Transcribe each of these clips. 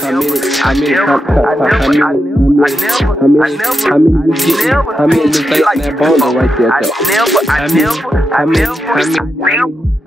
How many? How many? How, how, how many? How many? How many? How many? You getting? How many? You facing that bundle right there? Though? How many? How many? How many? How many?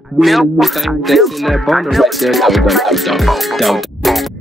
How many you think that's in that bundle right there? Don't, don't,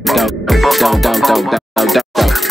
don't, don't, don't, don't, don't, don't, don't.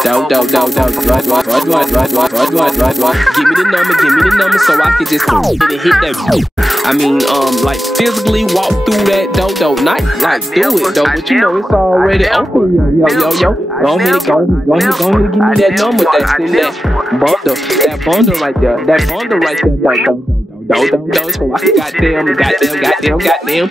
Dow, dow, dow, dow, ride, ride, ride, ride, ride, ride, ride, ride, ride, ride. Give me the number, give me the number so I can just hit it, hit that. I mean, um, like physically walk through that dodo, not like do it though, but you know it's already open. Yo, yo, yo, yo. Go ahead, go, go ahead, go ahead, give me that number that's in that bundle, that bundle right there, that bundle right there, dodo, dodo, dodo. So I goddamn, goddamn, goddamn, goddamn,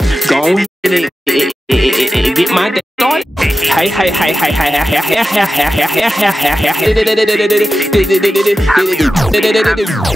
go ahead get my day started. Hey, hey, hey, hey, hey, hey, hey, hey, hey, hey, hey, hey, hey, hey, hey, hey, hey,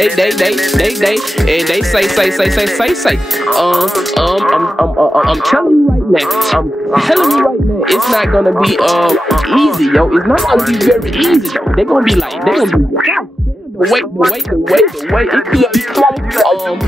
they, they, they, they, they, and they say, say, say, say, say, say. Um, um, I'm, I'm, I'm, I'm telling you right now. I'm telling you right now. It's not gonna be um easy, yo. It's not gonna be very easy though. They're gonna be like, they're gonna be like, the way, the way, the way, the way. It could be close. Um.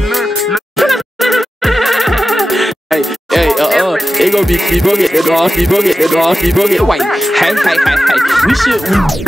Hey, hey, uh, uh, it gonna be people get the dog, people get the dog, people get white. Hey, hey, hey, hey. We should,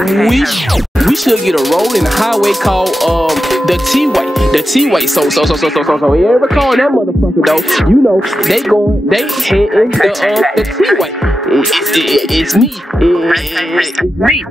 we, we, should, we should get a rolling highway called um the T-way, the T-way. So, so, so, so, so, so, so. You ever call that motherfucker though? You know, they going, they hitting the um the T-way. It's, it, it's me. It, it's me.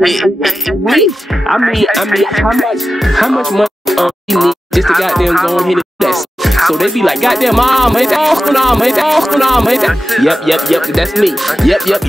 It's me. I mean, I mean, how much, how much money um we need just to goddamn go and do that? So they be like, goddamn, mom, hey, oh, mom, hey, oh, mom, hey, Yep, yep, yep, that's me. Yep, yep,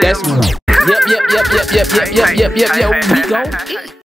that's me. Yep, yep, yep, yep, yep, yep, yep, we go.